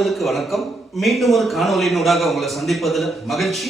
மாணவர்களுக்கு வணக்கம். மீண்டும் ஒரு காணொலியினூடாக உங்களை சந்திப்பதில் மகிழ்ச்சி.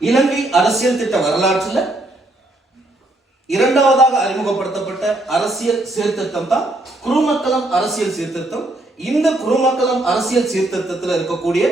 இலங்கை அரசியல் திட்ட வரலாற்றில் இரண்டாவதாக அறிமுகப்படுத்தப்பட்ட அரசியல் சீர்திருத்தம் தான் குருமக்கலம் அரசியல் சீர்திருத்தம். இந்த குருமக்கலம் அரசியல் சீர்திருத்தத்தில் இருக்கக்கூடிய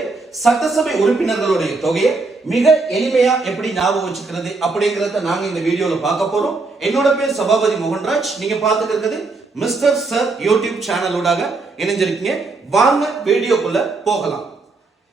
சட்டசபை உறுப்பினர்களுடைய தொகையை மிக எளிமையா எப்படி ஞாபகம் வச்சுக்கிறது அப்படிங்கறத நாங்க இந்த வீடியோல பார்க்க போறோம். என்னோட பேர் சபாபதி மோகன்ராஜ். நீங்க பார்த்துட்டு இருக்கிறது மிஸ்டர் சர் யூடியூப் சேனலோடாக இணைஞ்சிருக்கீங்க. வாங்க வீடியோக்குள்ள போகலாம்.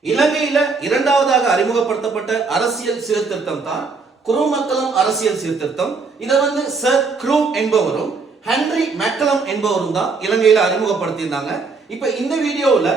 இலங்கையில இரண்டாவதாக அறிமுகப்படுத்தப்பட்ட அரசியல் சீர்திருத்தம் தான் குருமக்கலம் அரசியல் சீர்திருத்தம். இதை வந்து சர் க்ரூ என்பவரும் ஹென்ரி மெக்கலம் என்பவரும் தான் இலங்கையில அறிமுகப்படுத்தியிருந்தாங்க. இப்ப இந்த வீடியோவில்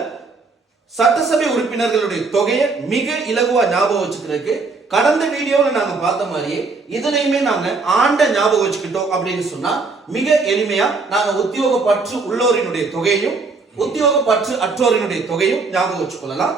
சட்டசபை உறுப்பினர்களுடைய தொகையை மிக இலகுவா ஞாபகம் வச்சுக்கிறதுக்கு கடந்த வீடியோவில் நாங்கள் பார்த்த மாதிரியே இதுலையுமே நாங்கள் ஆண்ட ஞாபகம் வச்சுக்கிட்டோம் அப்படின்னு சொன்னால் மிக எளிமையாக நாங்கள் உத்தியோக பற்று உள்ளோரினுடைய தொகையும் உத்தியோக பற்று அற்றோரினுடைய தொகையும் ஞாபகம் வச்சுக்கொள்ளலாம்.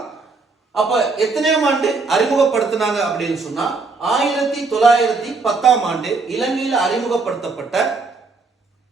அப்ப எத்தனையாம் ஆண்டு அறிமுகப்படுத்தினாங்க அப்படின்னு சொன்னா ஆயிரத்தி தொள்ளாயிரத்தி பத்தாம் ஆண்டு இலங்கையில் அறிமுகப்படுத்தப்பட்ட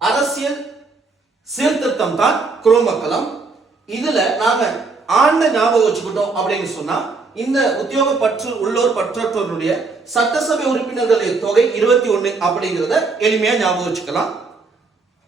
அரசியல் சீர்திருத்தம் தான் குரோமக்கலம். இதுல நாங்க ஆண்ட ஞாபகம் வச்சுக்கிட்டோம் அப்படின்னு சொன்னா இந்த உத்தியோக பற்று உள்ளோர் பற்றற்றோருடைய சட்டசபை உறுப்பினர்களுடைய தொகை இருபத்தி ஒண்ணு அப்படிங்கிறத எளிமையா ஞாபகம் வச்சுக்கலாம்.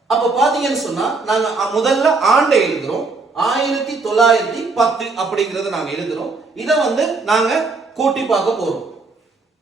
அப்ப பாத்தீங்கன்னு சொன்னா நாங்க முதல்ல ஆண்டை எழுதுறோம். ஆயிரத்தி தொள்ளாயிரத்தி பத்து அப்படிங்கறத நாங்க எழுதுறோம். இதை வந்து நாங்க கூட்டி பார்க்க போறோம்.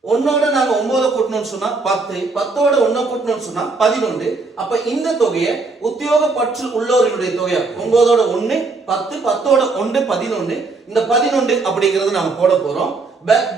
ஒன்னோட நாங்க ஒன்பதை கூட்டணும்னு சொன்னா பத்து பத்தோட ஒன்ன கூட்டணும்னு சொன்னா பதினொன்று. அப்ப இந்த தொகையை உத்தியோக பற்று உள்ளோரினுடைய தொகையா ஒன்பதோட ஒன்னு பத்து பத்தோட ஒன்று பதினொன்று இந்த பதினொன்று அப்படிங்கிறது நாங்கள் போட போகிறோம்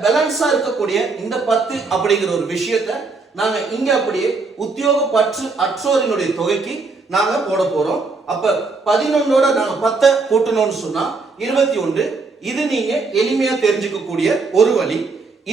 பேலன்ஸாக இருக்கக்கூடிய இந்த பத்து அப்படிங்கிற ஒரு விஷயத்த நாங்கள் இங்கே அப்படியே உத்தியோக பற்று அற்றோரினுடைய தொகைக்கு நாங்கள் போட போறோம். அப்ப பதினொன்னோட நாங்கள் பத்தை கூட்டணும்னு சொன்னா இருபத்தி ஒன்று. இது நீங்க எளிமையா தெரிஞ்சுக்கக்கூடிய ஒரு வழி.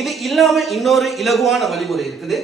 இது இல்லாமல் இன்னொரு இலகுவான வழிமுறை இருக்குது.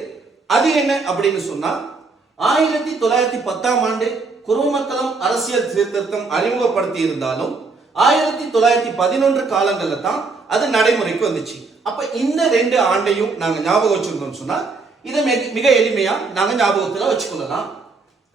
அது என்ன அப்படின்னு சொன்னால் ஆயிரத்தி தொள்ளாயிரத்தி பத்தாம் ஆண்டு குருமக்களம் அரசியல் சீர்திருத்தம் அறிமுகப்படுத்தி இருந்தாலும் ஆயிரத்தி தொள்ளாயிரத்தி பதினொன்று காலங்களில் தான் அது நடைமுறைக்கு வந்துச்சு. அப்ப இந்த ரெண்டு ஆண்டையும் நாங்க ஞாபகம் வச்சிருந்தோம்னு சொன்னா இதை மிக- மிக எளிமையா நாங்க ஞாபகத்துல வச்சுக்கொள்ளலாம்.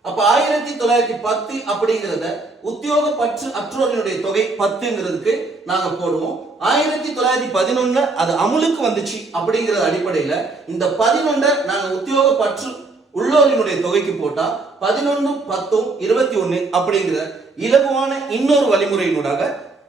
அப்ப ஆயிரத்தி தொள்ளாயிரத்தி பத்து அப்படிங்கிறத உத்தியோக பற்று அற்றோரினுடைய தொகை பத்துங்கிறதுக்கு நாங்க போடுவோம். ஆயிரத்தி தொள்ளாயிரத்தி பதினொன்னு அது அமுலுக்கு வந்துச்சு அப்படிங்கிற அடிப்படையில இந்த பதினொன்றை நாங்க உத்தியோக பற்று உள்ளோரினுடைய தொகைக்கு போட்டா பதினொன்னு பத்தும் இருபத்தி ஒன்று அப்படிங்கிற இலகுவான இன்னொரு வழிமுறையினூடாக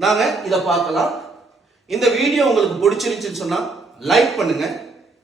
நாங்க இதை பார்க்கலாம். இந்த வீடியோ உங்களுக்கு பிடிச்சிருந்துச்சுன்னு சொன்னா லைக் பண்ணுங்க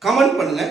கமெண்ட் பண்ணுங்க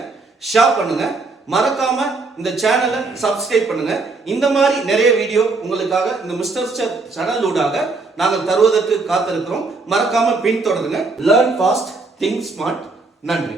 ஷேர் பண்ணுங்க. மறக்காம இந்த சேனலை சப்ஸ்கிரைப் பண்ணுங்க. இந்த மாதிரி நிறைய வீடியோ உங்களுக்காக இந்த மிஸ்டர் சேனலூடாக நாங்கள் தருவதற்கு காத்திருக்கிறோம். மறக்காம பின்தொடருங்க. லேர்ன் ஃபாஸ்ட் திங்க் ஸ்மார்ட் நன்றி.